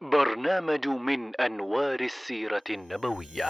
برنامج من أنوار السيرة النبوية.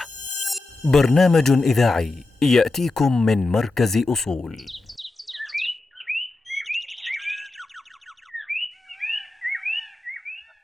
برنامج إذاعي يأتيكم من مركز أصول.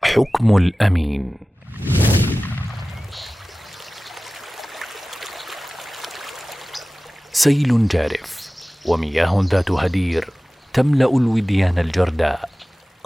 حكم الأمين. سيل جارف ومياه ذات هدير تملأ الوديان الجرداء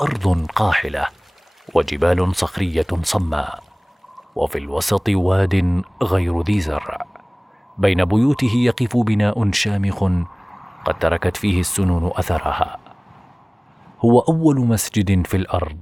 أرض قاحلة. وجبال صخرية صماء وفي الوسط واد غير ذي زرع. بين بيوته يقف بناء شامخ قد تركت فيه السنون أثرها. هو أول مسجد في الأرض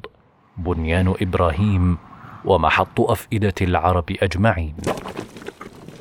بنيان إبراهيم ومحط أفئدة العرب أجمعين.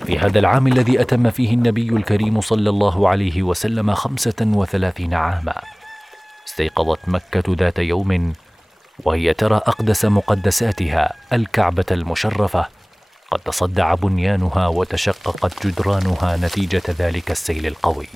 في هذا العام الذي أتم فيه النبي الكريم صلى الله عليه وسلم خمسة وثلاثين عاما استيقظت مكة ذات يوم وهي ترى أقدس مقدساتها الكعبة المشرفة. قد تصدع بنيانها وتشققت جدرانها نتيجة ذلك السيل القوي.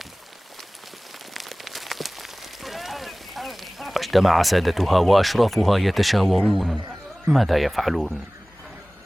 واجتمع سادتها وأشرافها يتشاورون. ماذا يفعلون؟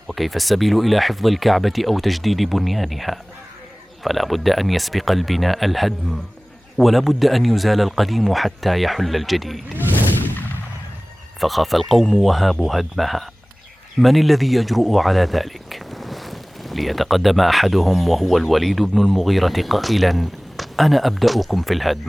وكيف السبيل إلى حفظ الكعبة أو تجديد بنيانها؟ فلا بد أن يسبق البناء الهدم ولا بد أن يزال القديم حتى يحل الجديد. فخاف القوم وهابوا هدمها. من الذي يجرؤ على ذلك؟ ليتقدم أحدهم وهو الوليد بن المغيرة قائلا أنا أبدأكم في الهدم.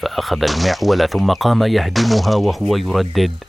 فأخذ المعول ثم قام يهدمها وهو يردد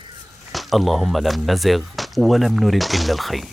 اللهم لم نزغ ولم نرد إلا الخير.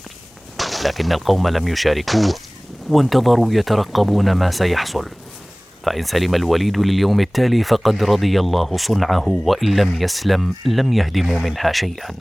لكن القوم لم يشاركوه وانتظروا يترقبون ما سيحصل. فإن سلم الوليد لليوم التالي فقد رضي الله صنعه وإن لم يسلم لم يهدموا منها شيئا.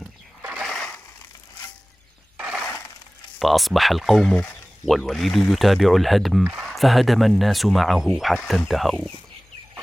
فأصبح القوم والوليد يتابع الهدم فهدم الناس معه حتى انتهوا.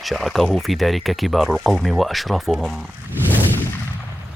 شاركه في ذلك كبار القوم وأشرافهم.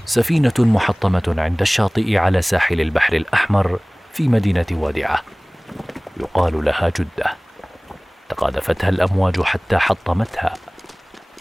سفينة محطمة عند الشاطئ على ساحل البحر الأحمر في مدينة وادعة. يقال لها جدة. تقاذفتها الأمواج حتى حطمتها.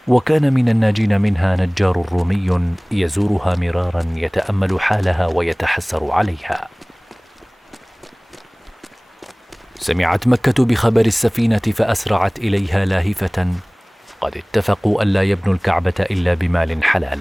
وكان من الناجين منها نجار رومي يزورها مرارا يتأمل حالها ويتحسر عليها. سمعت مكة بخبر السفينة فأسرعت إليها لاهفة. قد اتفقوا الا يبنوا الكعبة إلا بمال حلال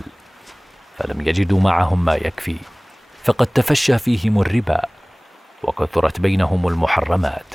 فلم يجدوا معهم ما يكفي فقد تفشى فيهم الربا وكثرت بينهم المحرمات.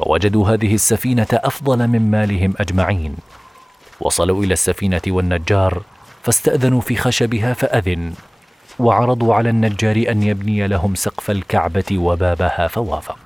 فوجدوا هذه السفينة أفضل من مالهم أجمعين. وصلوا إلى السفينة والنجار فاستأذنوا في خشبها فأذن وعرضوا على النجار أن يبني لهم سقف الكعبة وبابها فوافق.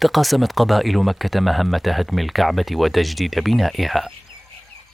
تقاسمت قبائل مكة مهمة هدم الكعبة وتجديد بنائها.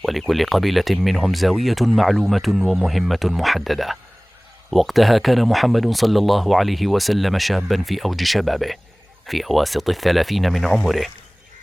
ولكل قبيلة منهم زاوية معلومة ومهمة محددة. وقتها كان محمد صلى الله عليه وسلم شابا في أوج شبابه. في أواسط الثلاثين من عمره.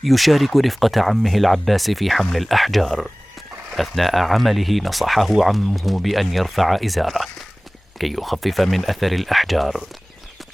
يشارك رفقة عمه العباس في حمل الأحجار. أثناء عمله نصحه عمه بأن يرفع إزاره كي يخفف من أثر الأحجار.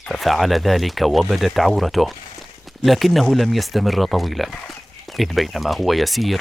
ففعل ذلك وبدت عورته لكنه لم يستمر طويلا إذ بينما هو يسير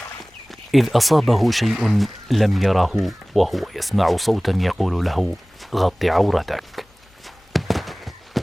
إذ أصابه شيء لم يره وهو يسمع صوتا يقول له غط عورتك.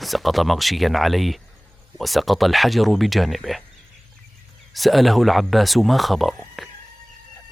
سقط مغشيا عليه وسقط الحجر بجانبه. سأله العباس ما خبرك؟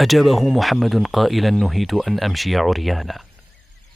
أجابه محمد قائلا نهيت أن أمشي عريانا.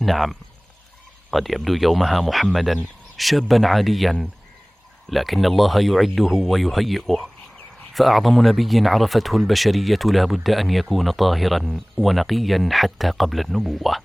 نعم. قد يبدو يومها محمدا شابا عاديا لكن الله يعده ويهيئه. فأعظم نبي عرفته البشرية لا بد أن يكون طاهرا ونقيا حتى قبل النبوة.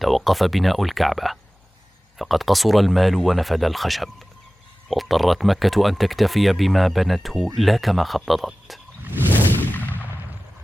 توقف بناء الكعبة فقد قصر المال ونفد الخشب. واضطرت مكة أن تكتفي بما بنته لا كما خططت.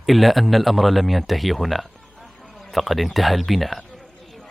إلا أن الأمر لم ينتهي هنا فقد انتهى البناء.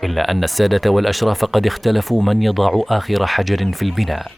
إلا أن السادة والأشراف قد اختلفوا من يضع آخر حجر في البناء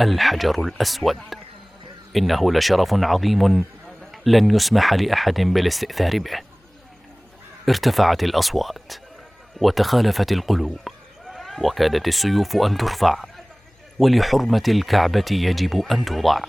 الحجر الأسود. إنه لشرف عظيم لن يسمح لأحد بالاستئثار به. ارتفعت الأصوات وتخالفت القلوب وكادت السيوف أن ترفع. ولحرمة الكعبة يجب أن توضع.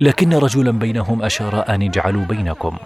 لكن رجلا بينهم أشار أن اجعلوا بينكم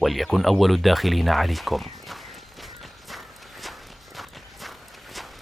وليكن أول الداخلين عليكم.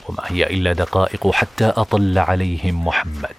وما هي إلا دقائق حتى أطل عليهم محمد.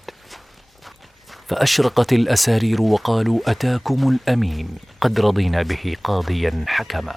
فأشرقت الأسارير وقالوا أتاكم الأمين قد رضينا به قاضيا حكما.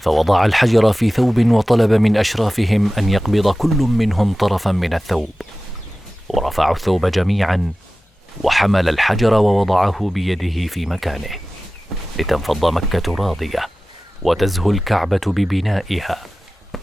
فوضع الحجر في ثوب وطلب من أشرافهم أن يقبض كل منهم طرفا من الثوب. ورفعوا الثوب جميعا وحمل الحجر ووضعه بيده في مكانه. لتنفض مكة راضية وتزهو الكعبة ببنائها.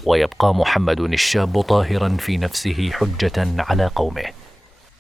ويبقى محمد الشاب طاهرا في نفسه حجة على قومه.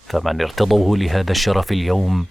فمن ارتضوه لهذا الشرف اليوم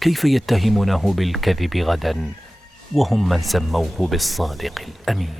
كيف يتهمونه بالكذب غدا؟ وهم من سموه بالصادق الأمين.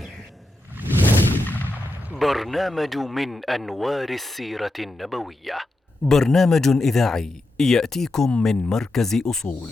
برنامج من أنوار السيرة النبوية. برنامج إذاعي يأتيكم من مركز أصول.